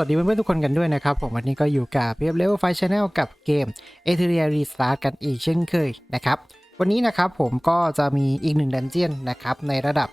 วัสดีเพื่อนๆทุกคนกันด้วยนะครับ ผมวันนี้ก็อยู่กับเพียบเลเวลไฟชาแนลกับเกม e t e r i a Restart กันอีกเช่นเคยนะครับ วันนี้นะครับผมก็จะมีอีกหนึ่งดันเจียนนะครับ ในระดับ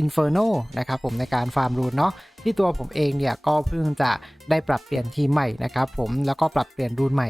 Inferno นะครับผมในการฟาร์มรูนเนาะที่ตัวผมเองเนี่ยก็เพิ่งจะได้ปรับเปลี่ยนทีมใหม่นะครับผมแล้วก็ปรับเปลี่ยนรูนใหม่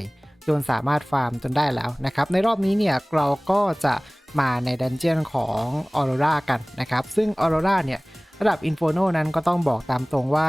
จนสามารถฟาร์มจนได้แล้วนะครับ ในรอบนี้เนี่ยเราก็จะมาในดันเจียนของออโรรากันนะครับซึ่งออโรราเนี่ยระดับ Inferno นั้นก็ต้องบอกตามตรงว่า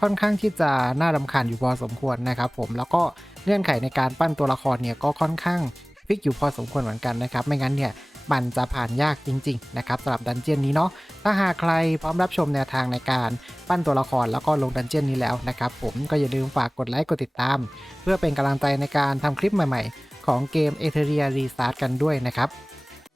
ค่อนข้างที่จะน่ารำคาญอยู่พอสมควรนะครับผมแล้วก็เงื่อนไขในการปั้นตัวละครเนี่ยก็ค่อนข้างฟิกอยู่พอสมควรเหมือนกันนะครับ ไม่งั้นเนี่ยมันจะผ่านยากจริง ๆ นะครับสำหรับดันเจียนนี้เนาะถ้าหากใครพร้อมรับชมแนวทางในการปั้นตัวละครแล้วก็ลงดันเจียนนี้แล้วนะครับผมก็อย่าลืมฝากกดไลค์กดติดตาม เพื่อเป็นกำลังใจในการทำคลิปใหม่ๆ ของเกม e t e r i a Restart กันด้วยนะครับ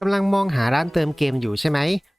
กำลังมองหาร้านเติมเกมอยู่ใช่ไหม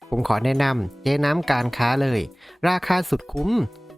ผมขอแนะนำเจ๊น้ำการค้าเลย ราคาสุดคุ้ม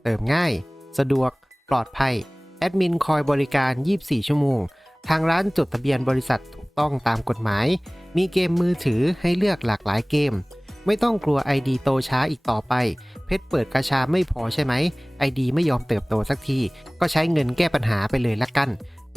เติมง่าย สะดวก ปลอดภัย แอดมินคอยบริการ 24 ชั่วโมง ทางร้านจดทะเบียนบริษัทถูกต้องตามกฎหมาย มีเกมมือถือให้เลือกหลากหลายเกม ไม่ต้องกลัว ID โตช้าอีกต่อไป เพชรเปิดกระชาไม่พอใช่ไหม ID ไม่ยอมเติบโตสักที ก็ใช้เงินแก้ปัญหาไปเลยละกัน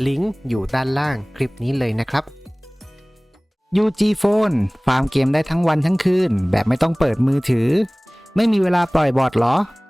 ลิงก์อยู่ด้านล่างคลิปนี้เลยนะครับ UG Phone ฟาร์มเกมได้ทั้งวันทั้งคืน แบบไม่ต้องเปิดมือถือ ไม่มีเวลาปล่อยบอทเหรอ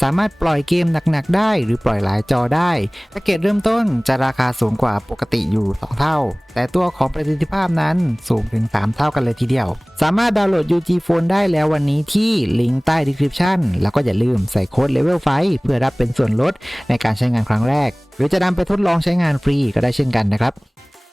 สามารถปล่อยเกมหนักๆ ได้หรือปล่อยหลายจอได้แพ็กเกจเริ่มต้นจะราคาสูงกว่าปกติอยู่ 2 เท่า แต่ตัวของประสิทธิภาพนั้นสูงถึง 3 เท่ากันเลยทีเดียว สามารถดาวน์โหลด UG Phone ได้แล้ววันนี้ที่ลิงก์ใต้ description แล้วก็อย่าลืมใส่โค้ด Level 5เพื่อรับเป็นส่วนลดในการใช้งานครั้งแรก หรือจะนำไปทดลองใช้งานฟรีก็ได้เช่นกันนะครับ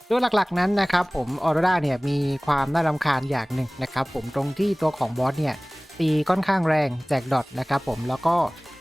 โดยหลักๆนั้นนะครับผมออรราเนี่ยมีความน่ารำคาญอย่างหนึ่งนะครับผมตรงที่ตัวของบอสเนี่ย ตีค่อนข้างแรงแจกดอทนะครับผมแล้วก็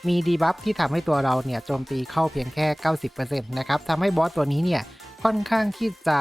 มีดีบัฟที่ทำให้ตัวเราเนี่ยโจมตีเข้าเพียงแค่ 90%นะครับทำให้บอสตัวนี้เนี่ยค่อนข้างที่จะ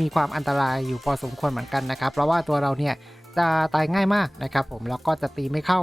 มีความอันตรายอยู่พอสมควรเหมือนกันนะครับ เพราะว่าตัวเราเนี่ยจะตายง่ายมากนะครับผมแล้วก็จะตีไม่เข้า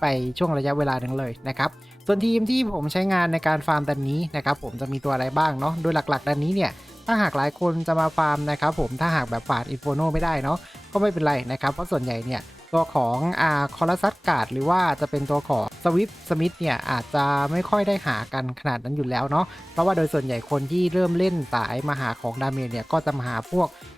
ไปช่วงระยะเวลาหนึ่งเลยนะครับ ส่วนทีมที่ผมใช้งานในการฟาร์มดันนี้นะครับผมจะมีตัวอะไรบ้างเนาะโดยหลักๆ ดันนี้เนี่ยถ้าหากหลายคนจะมาฟาร์มนะครับผมถ้าหากแบบฝาดอินโฟโนไม่ได้เนาะก็ไม่เป็นไรนะครับเพราะส่วนใหญ่เนี่ย ตัวของอ่าคอรัสัตการ์ดหรือว่าจะเป็นตัวของสวิฟสมิธเนี่ยอาจจะไม่ค่อยได้หากันขนาดนั้นอยู่แล้วเนาะเพราะว่าโดยส่วนใหญ่คนที่เริ่มเล่นสายมาหาของดาเมจเนี่ยก็จะมาหาพวก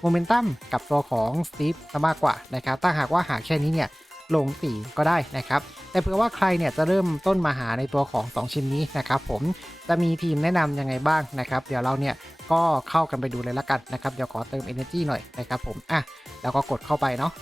โมเมนตัมกับตัวของสตีฟซะมากกว่านะครับถ้าหากว่าหาแค่นี้เนี่ยลงสีก็ได้นะครับ แต่เผื่อว่าใครเนี่ยจะเริ่มต้นมาหาในตัวของ 2 ชิ้นนี้นะครับผมจะมีทีมแนะนำยังไงบ้างนะครับ เดี๋ยวเราเนี่ยก็เข้ากันไปดูเลยละกันนะครับ เดี๋ยวขอเติม energy หน่อยนะครับผมอะแล้วก็กดเข้าไปเนาะ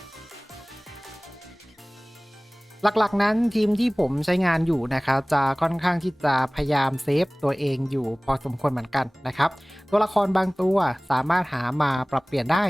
หลักๆนั้นทีมที่ผมใช้งานอยู่นะครับจะค่อนข้างที่จะพยายามเซฟตัวเองอยู่พอสมควรเหมือนกันนะครับ ตัวละครบางตัวสามารถหามาปรับเปลี่ยนได้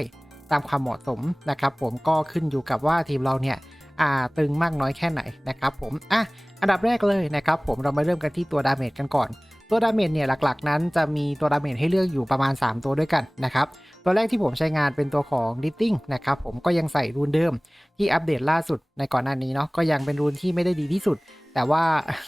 ตามความเหมาะสมนะครับ ผมก็ขึ้นอยู่กับว่าทีมเราเนี่ยอ่าตึงมากน้อยแค่ไหนนะครับผมอะอันดับแรกเลยนะครับ ผมเรามาเริ่มกันที่ตัวดาเมจกันก่อน ตัวดาเมจเนี่ยหลักๆ นั้นจะมีตัวดาเมจให้เลือกอยู่ประมาณ 3 ตัวด้วยกันนะครับ ตัวแรกที่ผมใช้งานเป็นตัวของดิ t ติ้งนะครับผมก็ยังใส่รูนเดิมที่อัปเดตล่าสุดในก่อนหน้านี้เนาะก็ยังเป็นรูนที่ไม่ได้ดีที่สุด แต่ว่า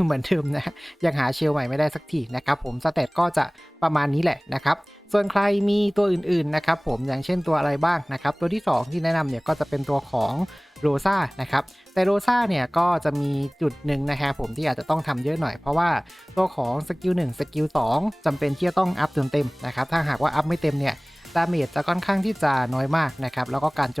เหมือนเดิมนะยังหาเชลใหม่ไม่ได้สักทีนะครับผมสเตตก็จะประมาณนี้แหละนะครับ ส่วนใครมีตัวอื่นๆนะครับผมอย่างเช่นตัวอะไรบ้างนะครับ ตัวที่ 2 ที่แนะนำเนี่ยก็จะเป็นตัวของโรซ่านะครับแต่โรซ่าเนี่ยก็จะมีจุดหนึ่งนะครับผมที่อาจจะต้องทำเยอะหน่อย เพราะว่าตัวของสกิล1สกิล2จำเป็นที่จะต้องอัพจนเต็มนะครับถ้าหากว่าอัพไม่เต็มเนี่ยดาเมจจะค่อนข้างที่จะน้อยมากนะครับแล้วก็การโจ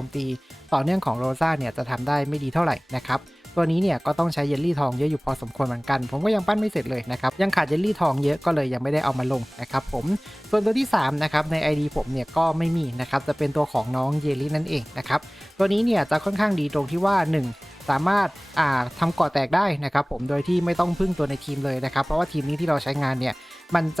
มตีต่อเนื่องของโรซ่าเนี่ยจะทำได้ไม่ดีเท่าไหร่นะครับ ตัวนี้เนี่ยก็ต้องใช้เยลลี่ทองเยอะอยู่พอสมควรเหมือนกัน ผมก็ยังปั้นไม่เสร็จเลยนะครับยังขาดเยลลี่ทองเยอะก็เลยยังไม่ได้เอามาลงนะครับผมส่วนตัวที่3นะครับใน ID ผมเนี่ยก็ไม่มีนะครับจะเป็นตัวของน้องเยลลี่นั่นเองนะครับตัวนี้เนี่ยจะค่อนข้างดีตรงที่ว่า 1สามารถอ่าทำก่อแตกได้นะครับผมโดยที่ไม่ต้องพึ่งตัวในทีมเลยนะครับ เพราะว่าทีมนี้ที่เราใช้งานเนี่ย มันจ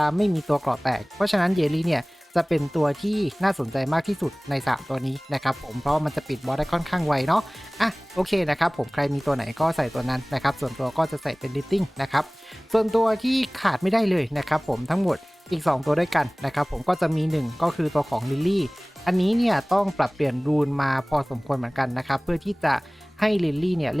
ะไม่มีตัวก่อแตก เพราะฉะนั้นเยลลี่เนี่ย จะเป็นตัวที่น่าสนใจมากที่สุดใน 3 ตัวนี้นะครับผมเพราะมันจะปิดบอสได้ค่อนข้างไวเนาะอะโอเคนะครับผมใครมีตัวไหนก็ใส่ตัวนั้นนะครับส่วนตัวก็จะใส่เป็นลิตติ้งนะครับส่วนตัวที่ขาดไม่ได้เลยนะครับผมทั้งหมดอีก 2 ตัวด้วยกันนะครับผมก็จะมี 1 ก็คือตัวของลิลลี่อันนี้เนี่ยต้องปรับเปลี่ยนรูนมาพอสมควรเหมือนกันนะครับเพื่อที่จะให้ลิลลี่เนี่ยเ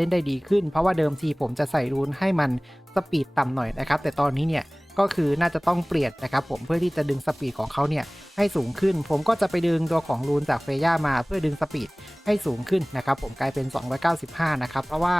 ล่นได้ดีขึ้นเพราะว่าเดิมทีผมจะใส่รูนให้มันสปีดต่ำหน่อยนะครับแต่ตอนนี้เนี่ย ก็คือน่าจะต้องเปลี่ยนนะครับผมเพื่อที่จะดึงสปีดของเขาเนี่ยให้สูงขึ้น ผมก็จะไปดึงตัวของรูนจากเฟย่ามาเพื่อดึงสปีดให้สูงขึ้นนะครับผมกลายเป็น 295 นะครับ เพราะว่า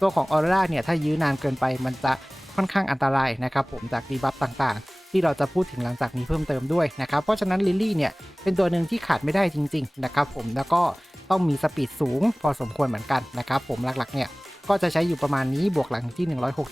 ตัวของออร่าเนี่ยถ้ายื้อนานเกินไปมันจะค่อนข้างอันตรายนะครับผมจากดีบัฟต่างๆ ที่เราจะพูดถึงหลังจากนี้เพิ่มเติมด้วยนะครับเพราะฉะนั้นลิลลี่เนี่ยเป็นตัวหนึ่งที่ขาดไม่ได้จริงๆนะครับผมแล้วก็ต้องมีสปีดสูงพอสมควรเหมือนกันนะครับผมหลักๆเนี่ยก็จะใช้อยู่ประมาณนี้บวกหลังที่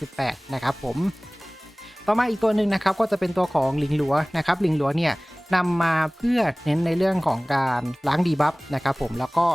168 นะครับผม ต่อมาอีกตัวหนึ่งนะครับก็จะเป็นตัวของลิงหลัวนะครับลิงหลัวเนี่ยนำมาเพื่อเน้นในเรื่องของการล้างดีบัฟนะครับผมแล้วก็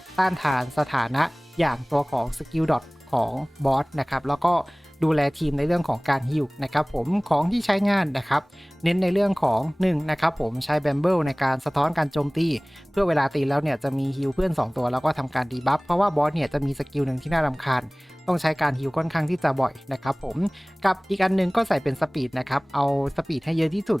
ต้านทานสถานะอย่างตัวของสกิลดอทของบอสนะครับแล้วก็ ดูแลทีมในเรื่องของการฮิวนะครับผมของที่ใช้งานนะครับ เน้นในเรื่องของ1นะครับผมใช้แบมเบิลในการสะท้อนการโจมตี เพื่อเวลาตีแล้วเนี่ยจะมีฮิลเพื่อน 2 ตัวแล้วก็ทำการดีบัฟเพราะว่าบอสเนี่ยจะมีสกิลหนึ่งที่น่ารำคาญต้องใช้การฮิลค่อนข้างที่จะบ่อยนะครับผมกับอีกอันหนึงก็ใส่เป็นสปีดนะครับเอาสปีดให้เยอะที่สุด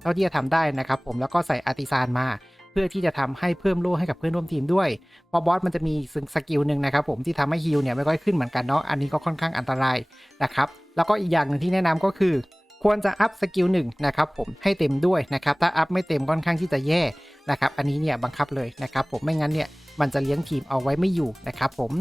เท่าที่จะทำได้นะครับผมแล้วก็ใส่อาร์ติซานมา เพื่อที่จะทำให้เพิ่มโล่ให้กับเพื่อนร่วมทีมด้วยเพราะบอสมันจะมีสกิลหนึ่งนะครับผมที่ทำให้ฮิลเนี่ยไม่ค่อยขึ้นเหมือนกันเนาะอันนี้ก็ค่อนข้างอันตรายนะครับแล้วก็อีกอย่างหนึ่งที่แนะนำก็คือควรจะอัพสกิลหนึ่งนะครับผมให้เต็มด้วยนะครับถ้าอัพไม่เต็มค่อนข้างที่จะแย่นะครับอันนี้เนี่ยบังคับเลยนะครับผมไม่งั้นเนี่ยมันจะเลี้ยงทีมเอาไว้ไม่อยู่นะครับผม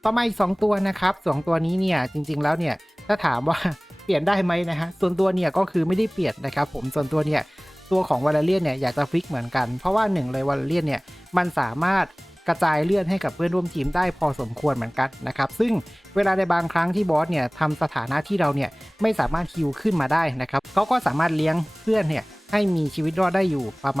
ต่อมาอีก 2 ตัวนะครับสองตัวนี้เนี่ยจริง ๆแล้วเนี่ยถ้าถามว่าเปลี่ยนได้ไหมนะฮะส่วนตัวเนี่ยก็คือไม่ได้เปลี่ยนนะครับผมส่วนตัวเนี่ย ตัวของวาเลเรียนเนี่ยอยากจะฟิกเหมือนกัน เพราะว่าหนึ่งเลยวาเลเรียนเนี่ยมันสามารถกระจายเลื่อนให้กับเพื่อนร่วมทีมได้พอสมควรเหมือนกันนะครับ ซึ่งเวลาในบางครั้งที่บอสเนี่ยทำสถานะที่เราเนี่ยไม่สามารถฮิวขึ้นมาได้นะครับเขาก็สามารถเลี้ยงเพื่อนเนี่ยให้มีชีวิตรอดได้อยู่ประม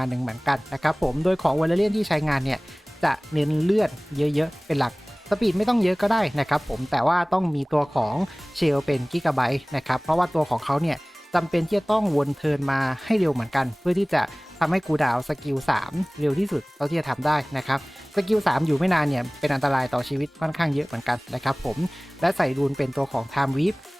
าณหนึ่งเหมือนกันนะครับผมโดยของวาเลเรียนที่ใช้งานเนี่ยจะเน้นเลือดเยอะๆเป็นหลักสปีดไม่ต้องเยอะก็ได้นะครับผมแต่ว่าต้องมีตัวของเชลเป็นกิกะไบต์นะครับเพราะว่าตัวของเขาเนี่ย จำเป็นที่จะต้องวนเทินมาให้เร็วเหมือนกัน เพื่อที่จะทำให้กูดาวสกิล3เร็วที่สุดเท่าที่จะทำได้นะครับสกิล3อยู่ไม่นานเนี่ยเป็นอันตรายต่อชีวิตค่อนข้างเยอะเหมือนกันนะครับผมและใส่รูนเป็นตัวของ Time w e a v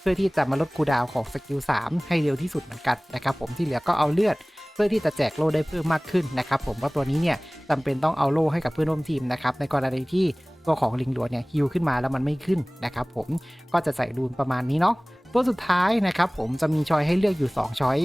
เพื่อที่จะมาลดกูดาวของสกิล3ให้เร็วที่สุดเหมือนกันนะครับผมที่เหลือก็เอาเลือดเพื่อที่จะแจกโล่ได้เพิ่มมากขึ้นนะครับผมว่าตัวนี้เนี่ยจำเป็นต้องเอาโล่ให้กับเพื่อนร่วมทีมนะครับในกรณีที่ ตัวของลิงหลวเนี่ยฮิวขึ้นมาแล้วมันไม่ขึ้นนะครับผมก็จะใส่รูนประมาณนี้เนาะตัวสุดท้ายนะครับผมจะมีชอยให้เลือกอยู่ 2 ชอย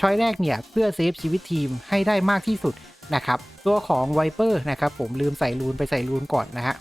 ชอยแรกเนี่ยเพื่อเซฟชีวิตทีมให้ได้มากที่สุดนะครับตัวของไวเปอร์นะครับผมลืมใส่รูนไปใส่รูนก่อนนะฮะ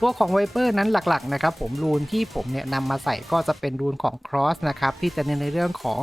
ตัวของไวเปอร์นั้นหลักๆนะครับผมรูนที่ผมเนี่ยนำมาใส่ก็จะเป็นรูนของ Cross นะครับที่จะเน้นในเรื่องของ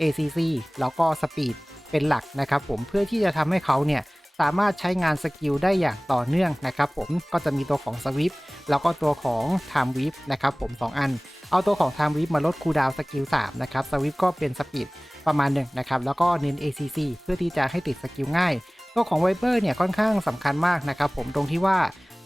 ACC แล้วก็สปีดเป็นหลักนะครับผมเพื่อที่จะทำให้เขาเนี่ย สามารถใช้งานสกิลได้อย่างต่อเนื่องนะครับผมก็จะมีตัวของสวิปแล้วก็ตัวของ Time Whip นะครับผม 2 อัน เอาตัวของ Time Whip มาลดคูดาวสกิล3นะครับสวิปก็เป็นสปีดประมาณหนึ่งนะครับแล้วก็เน้น ACC เพื่อที่จะให้ติดสกิลง่าย ตัวของ Viper เนี่ยค่อนข้างสำคัญมากนะครับผมตรงที่ว่า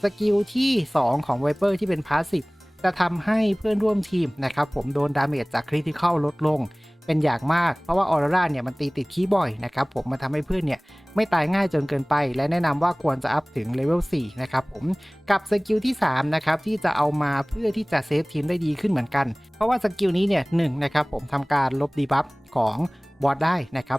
สกิลที่ 2 ของ Viper ที่เป็นพาสซีฟจะทำให้เพื่อนร่วมทีมนะครับผมโดนดาเมจจากคริติคอลลดลงเป็นอย่างมาก เพราะว่าออร่าเนี่ยมันตีติดคีย์บ่อยนะครับผมมันทำให้เพื่อนเนี่ย ไม่ตายง่ายจนเกินไป และแนะนำว่าควรจะอัพถึงเลเวล4นะครับผมกับสกิลที่3นะครับที่จะเอามาเพื่อที่จะเซฟทีมได้ดีขึ้นเหมือนกัน เพราะว่าสกิลนี้เนี่ยหนึ่งนะครับผมทำการลบดีบัฟของบอสได้นะครับ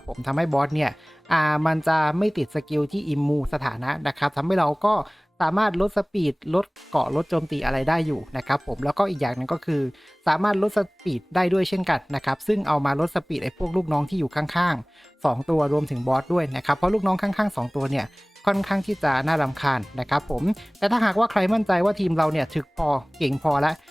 ผมทำให้บอสเนี่ยอ่ามันจะไม่ติดสกิลที่อิมมูสถานะนะครับทำให้เราก็ สามารถลดสปีดลดเกาะลดโจมตีอะไรได้อยู่นะครับผมแล้วก็อีกอย่างหนึงก็คือ สามารถลดสปีดได้ด้วยเช่นกันนะครับซึ่งเอามาลดสปีดไอ้พวกลูกน้องที่อยู่ข้างๆ 2 ตัวรวมถึงบอสด้วยนะครับเพราะลูกน้องข้างๆ 2 ตัวเนี่ยค่อนข้างที่จะน่ารำคาญนะครับผม แต่ถ้าหากว่าใครมั่นใจว่าทีมเราเนี่ยถึกพอเก่งพอแล้ว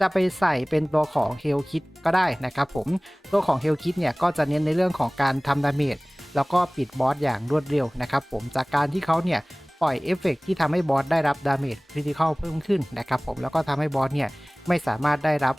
จะไปใส่เป็นตัวของ h e l Kit ก็ได้นะครับผม ตัวของ h e l Kit เนี่ยก็จะเน้นในเรื่องของการทำดาเมจแล้วก็ปิดบอสอย่างรวดเร็วนะครับผมจากการที่เขาเนี่ย ปล่อยเอฟเฟกต์ที่ทำให้บอสได้รับดาเมจคริติคอลเพิ่มขึ้นนะครับผมแล้วก็ทำให้บอสเนี่ยไม่สามารถได้รับ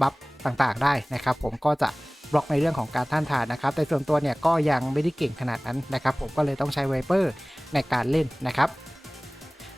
บัฟต่างๆ ได้นะครับผมก็จะบล็อกในเรื่องของการท่านทานนะครับ แต่ส่วนตัวเนี่ยก็ยังไม่ได้เก่งขนาดนั้นนะครับผมก็เลยต้องใช้ไวเปอร์ในการเล่นนะครับ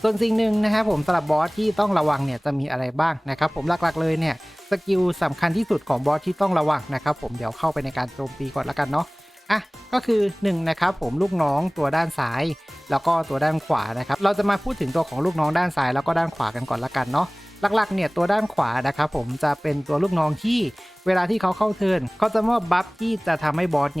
ส่วนสิ่งหนึ่งนะครับผมสำหรับบอสที่ต้องระวังเนี่ยจะมีอะไรบ้างนะครับผมหลักๆเลยเนี่ยสกิลสำคัญที่สุดของบอสที่ต้องระวังนะครับผมเดี๋ยวเข้าไปในการโจมตีก่อนละกันเนาะ อะก็คือ1นะครับผมลูกน้องตัวด้านซ้าย แล้วก็ตัวด้านขวานะครับเราจะมาพูดถึงตัวของลูกน้องด้านซ้ายแล้วก็ด้านขวากันก่อนละกันเนาะหลักๆเนี่ยตัวด้านขวานะครับผมจะเป็นตัวลูกน้องที่เวลาที่เขาเข้าเทิร์นเขาจะมอบบัฟที่จะทำให้บอสเ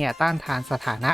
นี่ยต้านทานสถานะ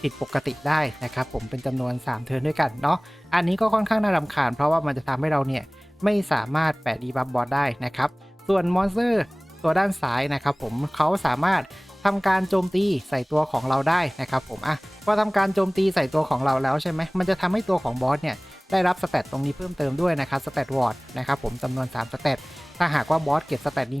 ผิดปกติได้นะครับผมเป็นจำนวน 3 เทิร์นด้วยกันเนาะอันนี้ก็ค่อนข้างน่ารำคาญเพราะว่ามันจะทำให้เราเนี่ยไม่สามารถแปะดีบัฟบอสได้นะครับส่วนมอนสเตอร์ตัวด้านซ้ายนะครับผมเขาสามารถ ทำการโจมตีใส่ตัวของเราได้นะครับผมอะพอทำการโจมตีใส่ตัวของเราแล้วใช่ไหมมันจะทำให้ตัวของบอสเนี่ยได้รับสเตตตรงนี้เพิ่มเติมด้วยนะครับสเตตวอร์ดนะครับผมจำนวน 3 สเตตถ้าหากว่าบอสเก็บสเตตนี้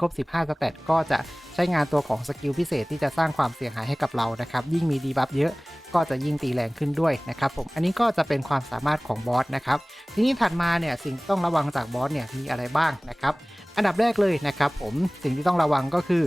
ครบ 15 สเตตก็จะใช้งานตัวของสกิลพิเศษที่จะสร้างความเสียหายให้กับเรานะครับ ยิ่งมีดีบัฟเยอะก็จะยิ่งตีแรงขึ้นด้วยนะครับผมอันนี้ก็จะเป็นความสามารถของบอสนะครับ ทีนี้ถัดมาเนี่ยสิ่งต้องระวังจากบอสเนี่ยมีอะไรบ้างนะครับ อันดับแรกเลยนะครับผมสิ่งที่ต้องระวังก็คือ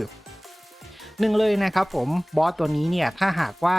หนึ่งเลยนะครับผมบอสตัวนี้เนี่ยถ้าหากว่า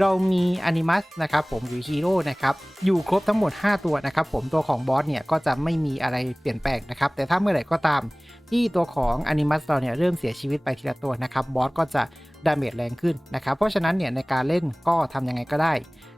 เรามีอนิมัสนะครับผมหรือฮีโร่นะครับอยู่ครบทั้งหมด 5 ตัวนะครับผมตัวของบอสเนี่ยก็จะไม่มีอะไรเปลี่ยนแปลงนะครับแต่ถ้าเมื่อไหร่ก็ตามที่ตัวของอนิมัสเราเนี่ยเริ่มเสียชีวิตไปทีละตัวนะครับบอสก็จะดาเมจแรงขึ้นนะครับเพราะฉะนั้นเนี่ยในการเล่นก็ทำยังไงก็ได้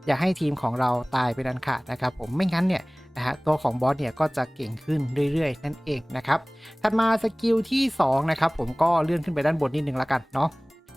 อย่าให้ทีมของเราตายไปดันขาดนะครับผมไม่งั้นเนี่ย นะฮะตัวของบอสเนี่ยก็จะเก่งขึ้นเรื่อยๆ นั่นเองนะครับถัดมาสกิลที่2นะครับผมก็เลื่อนขึ้นไปด้านบนนิดนึงละกันเนาะ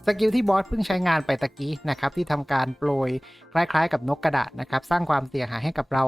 สกิลที่บอสเพิ่งใช้งานไปตะกี้นะครับที่ทำการโปรยคล้ายๆ กับนกกระดาษนะครับสร้างความเสียหายให้กับเรา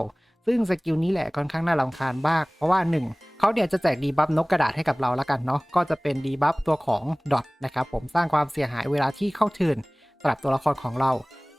ซึ่งสกิลนี้แหละค่อนข้างน่ารำคาญมากเพราะว่า 1เขาเนี่ยจะแจกดีบัฟนกกระดาษให้กับเราละกันเนาะก็จะเป็นดีบัฟตัวของดอทนะครับผมสร้างความเสียหายเวลาที่เข้าเทิร์นสำหรับตัวละครของเรา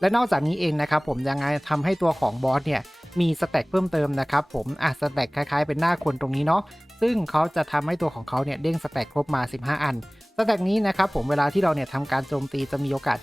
และนอกจากนี้เองนะครับผมยังไงทำให้ตัวของบอสเนี่ยมีสแต็กเพิ่มเติมนะครับผมอะสแต็กคล้ายๆ เป็นหน้าคนตรงนี้เนาะซึ่งเขาจะทำให้ตัวของเขาเนี่ยเด้งสแต็กครบมา 15 อันสแต็กนี้นะครับผมเวลาที่เราเนี่ยทำการโจมตีจะมีโอกาส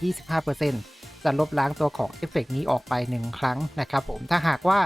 25%จะลบล้างตัวของเอฟเฟกนี้ออกไป 1 ครั้งนะครับผมถ้าหากว่า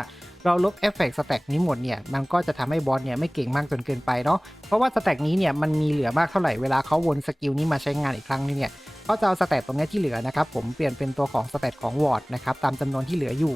เราลบเอฟเฟกสแต็กนี้หมดเนี่ยมันก็จะทำให้บอสเนี่ยไม่เก่งมากจนเกินไปเนาะเพราะว่าสแต็กนี้เนี่ยมันมีเหลือมากเท่าไหร่เวลาเขาวนสกิลนี้มาใช้งานอีกครั้งนึงเนี่ย เขาจะเอาสแตตตรงนี้ที่เหลือนะครับผมเปลี่ยนเป็นตัวของสแตตของวอร์ดนะครับตามจำนวนที่เหลืออยู่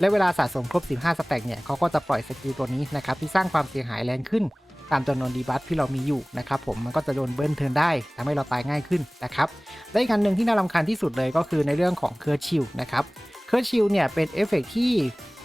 และเวลาสะสมครบ 15สแต็กเนี่ยเขาก็จะปล่อยสกิลตัวนี้นะครับที่สร้างความเสียหายแรงขึ้น ตามจำนวนดีบัฟที่เรามีอยู่นะครับผมมันก็จะโดนเบิ้ลเทิร์นได้ทำให้เราตายง่ายขึ้นนะครับและอีกอันหนึ่งที่น่ารำคาญที่สุดเลยก็คือในเรื่องของเคอร์ชิลนะครับเคอร์ชิลเนี่ยเป็นเอฟเฟกที่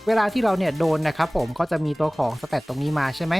เวลาที่เราเนี่ยโดนนะครับผมก็จะมีตัวของสแตตตรงนี้มาใช่ไหม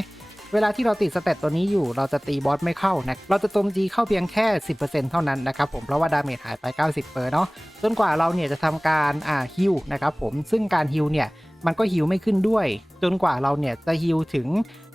เวลาที่เราติดสเตตตัวนี้อยู่เราจะตีบอสไม่เข้านะเราจะโจมตีเข้าเพียงแค่ 10%เท่านั้นนะครับผมเพราะว่าดาเมจหายไป 90%เปอร์เนาะจนกว่าเราเนี่ยจะทำการอ่าฮิลนะครับผมซึ่งการฮิลเนี่ยมันก็ฮิลไม่ขึ้นด้วย จนกว่าเราเนี่ยจะฮิลถึง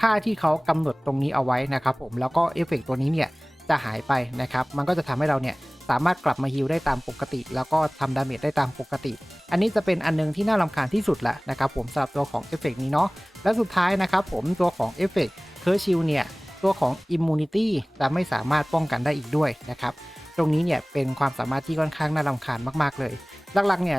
ค่าที่เขากำหนดตรงนี้เอาไว้นะครับผมแล้วก็เอฟเฟกตัวนี้เนี่ย จะหายไปนะครับ มันก็จะทำให้เราเนี่ยสามารถกลับมาฮิลได้ตามปกติ แล้วก็ทำดาเมจได้ตามปกติ อันนี้จะเป็นอันนึงที่น่ารำคาญที่สุดละนะครับผมสำหรับตัวของเอฟเฟกนี้เนาะ และสุดท้ายนะครับผมตัวของเอฟเฟกเคอร์ชิลเนี่ย ตัวของ Immunity จะไม่สามารถป้องกันได้อีกด้วยนะครับ ตรงนี้เนี่ยเป็นความสามารถที่ค่อนข้างน่ารำคาญมากๆเลย หลักๆเนี่ย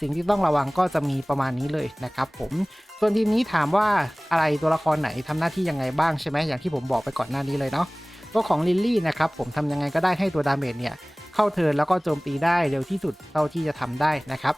สิ่งที่ต้องระวังก็จะมีประมาณนี้เลยนะครับผม ส่วนทีมนี้ถามว่าอะไรตัวละครไหนทำหน้าที่ยังไงบ้างใช่ไหมอย่างที่ผมบอกไปก่อนหน้านี้เลยเนาะ ตัวของลิลลี่นะครับผมทำยังไงก็ได้ให้ตัวดาเมจเนี่ยเข้าเทิร์นแล้วก็โจมตีได้เร็วที่สุดเท่าที่จะทำได้นะครับ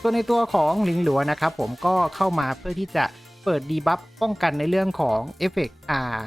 ส่วนในตัวของลิงหลัวนะครับผมก็เข้ามาเพื่อที่จะเปิดดีบัฟป้องกันในเรื่องของเอฟเฟกต์อ่า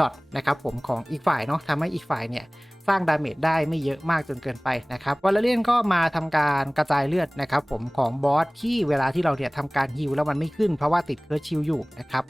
ดอทนะครับผมของอีกฝ่ายเนาะทำให้อีกฝ่ายเนี่ยสร้างดาเมจได้ไม่เยอะมากจนเกินไปนะครับวอลเลนก็มาทำการกระจายเลือดนะครับผมของบอสที่เวลาที่เราเนี่ยทำการฮิลแล้วมันไม่ขึ้นเพราะว่าติดเคิร์ชิลอยู่นะครับ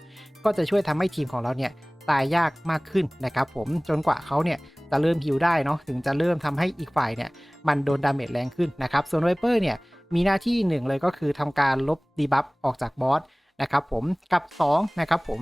ก็จะช่วยทำให้ทีมของเราเนี่ย ตายยากมากขึ้นนะครับผมจนกว่าเขาเนี่ยจะเริ่มฮิลได้เนาะถึงจะเริ่มทำให้อีกฝ่ายเนี่ยมันโดนดาเมจแรงขึ้นนะครับส่วนไวเปอร์เนี่ยมีหน้าที่หนึ่งเลยก็คือทำการลบดีบัฟออกจากบอสนะครับผมกับ2นะครับผม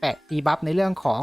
แปะดีบัฟในเรื่องของ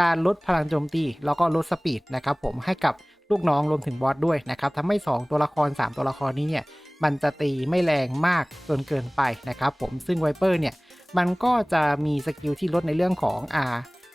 การลดพลังโจมตี แล้วก็ลดสปีดนะครับผมให้กับลูกน้องรวมถึงบอสด้วยนะครับทำให้ 2 ตัวละคร 3 ตัวละครนี้เนี่ยมันจะตีไม่แรงมากจนเกินไปนะครับผมซึ่งไวเปอร์เนี่ยมันก็จะมีสกิลที่ลดในเรื่องของอ่า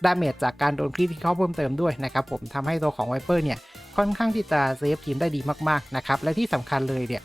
ดาเมจจากการโดนคริที่เข้าเพิ่มเติมด้วยนะครับผมทำให้ตัวของไวเปอร์เนี่ยค่อนข้างที่จะเซฟทีมได้ดีมากๆนะครับและที่สำคัญเลยเนี่ย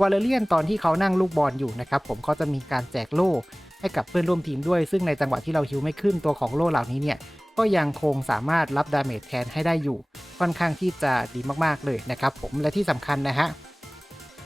วอลเลเลียนตอนที่เขานั่งลูกบอลอยู่นะครับผมเขาจะมีการแจกโล่ให้กับเพื่อนร่วมทีมด้วย ซึ่งในจังหวะที่เราฮิวไม่ขึ้นตัวของโล่เหล่านี้เนี่ยก็ยังคงสามารถรับดาเมจแทนให้ได้อยู่ ค่อนข้างที่จะดีมากๆเลยนะครับผมและที่สำคัญนะฮะ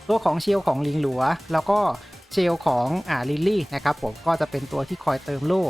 ตัวของเชลของลิงหลัว แล้วก็เชลของอ่าลิลลี่นะครับผมก็จะเป็นตัวที่คอยเติมโล่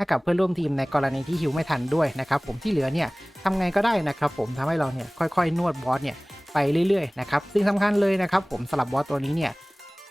ให้กับเพื่อนร่วมทีมในกรณีที่ฮิวไม่ทันด้วยนะครับผมที่เหลือเนี่ยทำไงก็ได้นะครับผมทำให้เราเนี่ยค่อยๆ นวดบอสเนี่ยไปเรื่อยๆนะครับสิ่งสำคัญเลยนะครับผมสำหรับบอสตัวนี้เนี่ย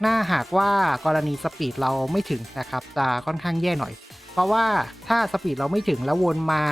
ถ้าหากว่ากรณีสปีดเราไม่ถึงนะครับจะค่อนข้างแย่หน่อย เพราะว่าถ้าสปีดเราไม่ถึงแล้ววนมา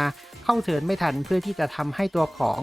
เข้าเทินไม่ทันเพื่อที่จะทำให้ตัวของ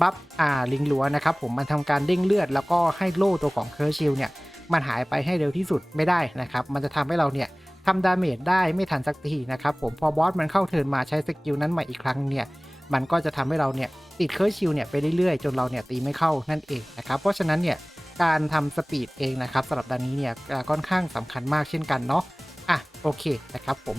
บัฟอ่าลิงลัวนะครับผมมันทำการเด้งเลือด แล้วก็ให้โล่ตัวของเคอร์ชิลเนี่ยมันหายไปให้เร็วที่สุดไม่ได้นะครับ มันจะทำให้เราเนี่ย ทำดาเมจได้ไม่ทันสักทีนะครับผมพอบอสมันเข้าเทิร์นมาใช้สกิลนั้นใหม่อีกครั้งเนี่ยมันก็จะทำให้เราเนี่ยติดเคอร์ชิลเนี่ยไปเรื่อยๆ จนเราเนี่ยตีไม่เข้านั่นเองนะครับเพราะฉะนั้นเนี่ยการทำสปีดเองนะครับสำหรับด้านนี้เนี่ยค่อนข้างสำคัญมากเช่นกันเนาะอะโอเคนะครับผม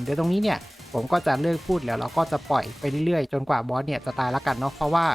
เดี๋ยวตรงนี้เนี่ยผมก็จะเลิกพูดแล้วเราก็จะปล่อยไปเรื่อยๆ จนกว่าบอสเนี่ยจะตายแล้วกันเนาะเพราะว่า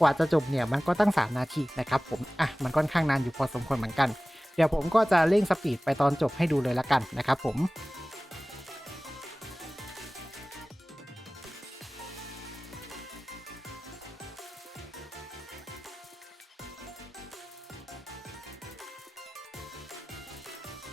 กว่าจะจบเนี่ยมันก็ตั้ง 3 นาทีนะครับผมอะมันค่อนข้างนานอยู่พอสมควรเหมือนกัน เดี๋ยวผมก็จะเร่งสปีดไปตอนจบให้ดูเลยละกันนะครับผม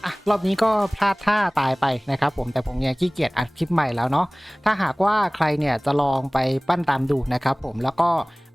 อะรอบนี้ก็พลาดท่าตายไปนะครับผมแต่ผมยังขี้เกียจอัดคลิปใหม่แล้วเนาะถ้าหากว่าใครเนี่ยจะลองไปปั้นตามดูนะครับผมแล้วก็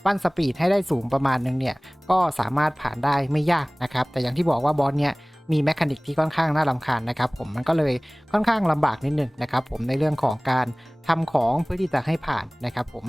ปั้นสปีดให้ได้สูงประมาณนึงเนี่ยก็สามารถผ่านได้ไม่ยากนะครับแต่อย่างที่บอกว่าบอสเนี่ยมีแมคานิกที่ค่อนข้างน่ารำคาญนะครับผมมันก็เลยค่อนข้างลำบากนิดนึงนะครับผมในเรื่องของการทำของเพื่อที่จะให้ผ่านนะครับผม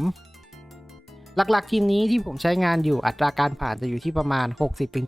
หลักๆ ทีมนี้ที่ผมใช้งานอยู่อัตราการผ่านจะอยู่ที่ประมาณ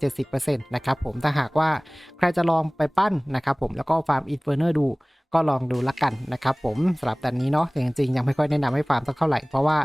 60-70%นะครับผมถ้าหากว่าใครจะลองไปปั้นนะครับผมแล้วก็ฟาร์มอินเฟอร์เนอร์ดูก็ลองดูละกันนะครับผมสำหรับดันนี้เนาะแต่จริงๆ ยังไม่ค่อยแนะนำให้ฟาร์มสักเท่าไหร่ เพราะว่า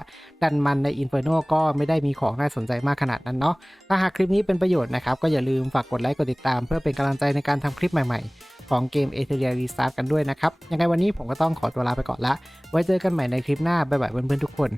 ดันมันในอินเฟอร์โนก็ไม่ได้มีของน่าสนใจมากขนาดนั้นเนาะถ้าหากคลิปนี้เป็นประโยชน์นะครับ ก็อย่าลืมฝากกดไลค์กดติดตาม เพื่อเป็นกำลังใจในการทำคลิปใหม่ๆ ของเกม e t h e r i a Restart กันด้วยนะครับ ยังไงวันนี้ผมก็ต้องขอตัวลาไปก่อนละ ไว้เจอกันใหม่ในคลิปหน้าบ๊ายบายเพื่อนๆทุกคน